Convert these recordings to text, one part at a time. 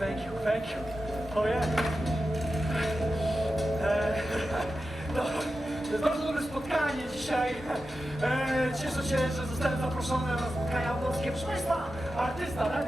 Thank you, thank you. Oh yeah. E, no, to jest bardzo dobre spotkanie dzisiaj. E, cieszę się, że zostałem zaproszony na spotkania autorskie. Proszę Państwa, artysta, tak?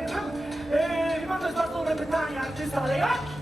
E, chyba to jest bardzo dobre pytanie, artysta, ale jaki?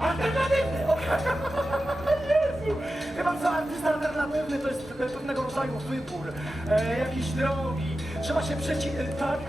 Alternatywny! O, Jezu! Chyba co artysta alternatywny to jest pewnego rodzaju wybór, e, jakiejś drogi. Trzeba się przeci... E, tak?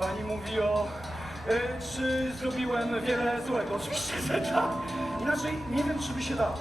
Pani mówi o czy zrobiłem wiele złego? Oczywiście, że tak. Inaczej nie wiem, czy by się dało.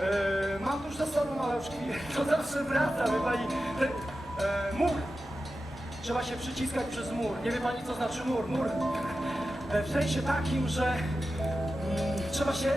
E, mam to już za sobą, już to zawsze wraca, wie pani. E, mur. Trzeba się przyciskać przez mur. Nie wie pani, co znaczy mur? Mur. E, w sensie takim, że mm, trzeba się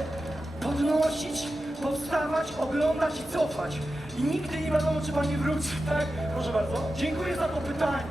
podnosić, powstawać, oglądać i cofać. I nigdy nie wiadomo, czy pani wróci, tak? Proszę bardzo. Dziękuję za to pytanie.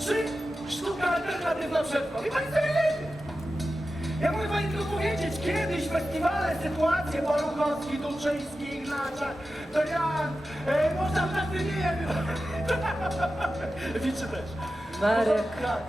Czy sztuka alternatywna przetrwa? Wie pani, najlepiej? Ja mogę pani tylko powiedzieć, kiedyś festiwale, sytuacje, Paluchowski, Dulczyński, Ignaczak, to ja, e, można w nie wiem. Wiczy też. Marek, Tak.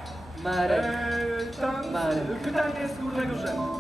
Marek, E, tam Marek. pytanie z górnego rzędu.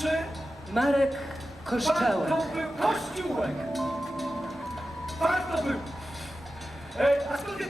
Czy Marek pan Koszczałek. to był kościółek? Pan to był.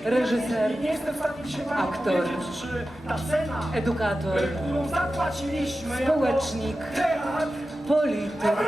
Reżyser. Aktor. Edukator, Społecznik. polityk,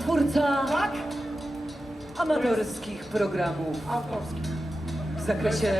twórca Tak? amatorskich programów w zakresie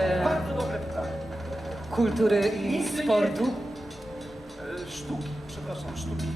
kultury i sportu. E, Sztuki, przepraszam, sztuki.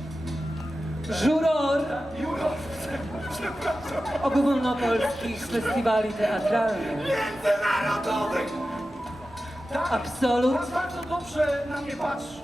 Żuror Juro, przepraszam. ogólnopolskich festiwali teatralnych. Międzynarodowych! Tak, Absolut pan bardzo dobrze na mnie patrzy.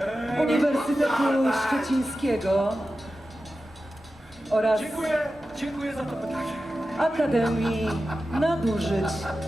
E, Uniwersytetu Szczecińskiego oraz Dziękuję, dziękuję za to pytanie. Akademii Nadużyć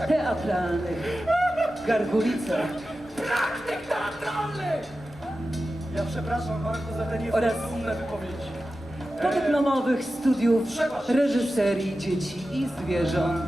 Teatralnych Gargulice Praktyk teatralny! Ja przepraszam bardzo za te niezrozumiałe wypowiedzi. podyplomowych studiów reżyserii dzieci i zwierząt.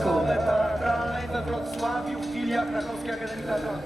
Szkole Teatralnej we Wrocławiu, filia Krakowskiej Akademii Teatralnej.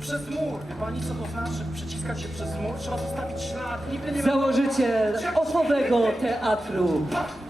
Przez mur, wie pani co to znaczy przyciskać się przez mur? Trzeba zostawić ślad, nigdy nie Założyciel ofowego teatru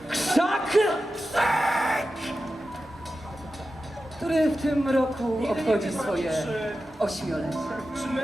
Krzak, który w tym roku obchodzi swoje ośmiolecie. Czy my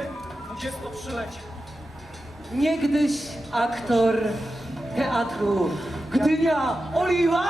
23-lecie? Niegdyś aktor teatru Gdynia Oliwa,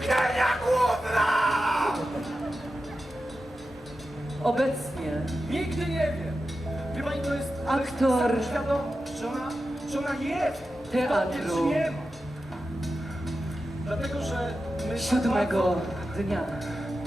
Genia główna! obecnie Nigdy nie wiem. Wie pani, to jest... to jest Aktor. sama świadomość, że ona, że ona jest. Teatru. nie ma. Dlatego, że my... siódmego dnia.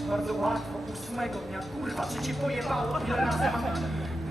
Bardzo łatwo, ósmego dnia, kurwa, czy cię pojebało, ile razy mam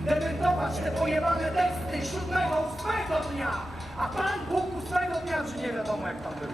dementować te pojebane teksty siódmego, ósmego dnia, a Pan Bóg ósmego dnia, czy nie wiadomo jak tam był.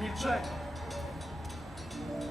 Milczenie.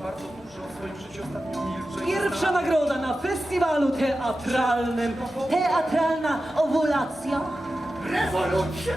Bardzo dużo w swoim życiu ostatnio milczę. Pierwsza nagroda na festiwalu teatralnym. Teatralna owulacja. Rewolucja!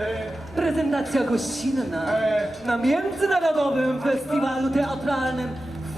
E, Prezentacja gościnna e, na Międzynarodowym Festiwalu Teatralnym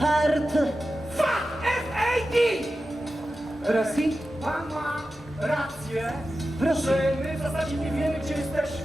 FART fuck FAD! w Rosji. Pan ma rację, Proszę. że my w zasadzie nie wiemy, gdzie jesteśmy.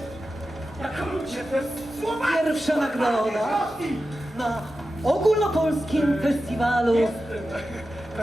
Jako ludzie, to jest Słowacja! Pierwsza nagroda. Na ogólnopolskim festiwalu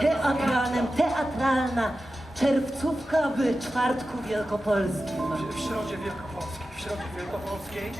teatralnym, teatralna czerwcówka w czwartku wielkopolskim. W środzie wielkopolskiej, w środzie wielkopolskiej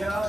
ja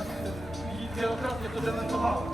i wielokrotnie to dementowałem,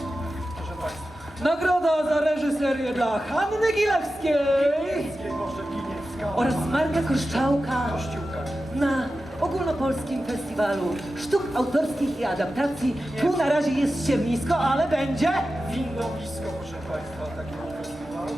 proszę Państwa. Nagroda za reżyserię dla Hanny Gilewskiej Giniewskiej, Boże, Giniewska, oraz Marka Koszczałka Kościółka. na ogólnopolskim festiwalu sztuk autorskich i adaptacji. Tu na razie jest ściemnisko, ale będzie Windowisko, proszę Państwa, takiego festiwalu.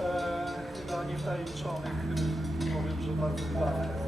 E, chyba niewtajemniczonych, powiem, że bardzo. E, ja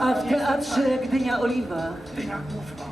a w teatrze Gdynia Oliwa Dynia główna.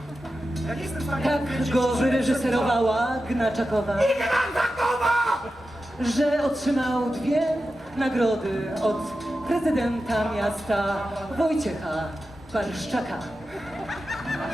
Ja nie jestem w stanie tak powiedzieć, go wyreżyserowała Gnaczakowa. że otrzymał dwie nagrody od prezydenta miasta Wojciecha Barszczaka.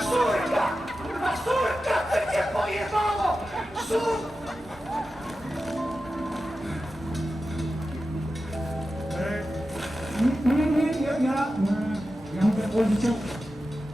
Szurka! Kurwa, szurka! Co cię pojebało? Szur...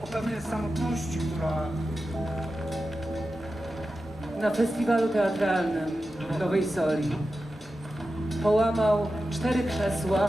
o pewnej samotności, która Na festiwalu teatralnym w Nowej Soli połamał cztery krzesła,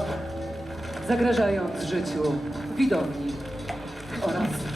zagrażając życiu widowni oraz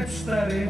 Nie cztery,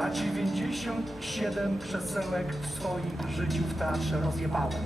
a 97 krzesełek w swoim życiu w teatrze rozjebałem.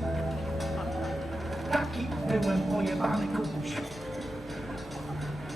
Taki byłem pojebany kubuś.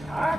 Tak?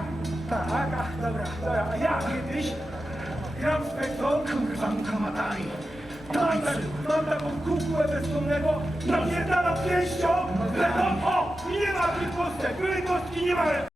Tak, ach, dobra, dobra. A ja kiedyś gram w spektor, kurwa, mucha matali. Mam, tak, taką kukłę bezdomnego, napierdalam pięścią, lecą, o, i nie ma tych kostek, były kostki, nie ma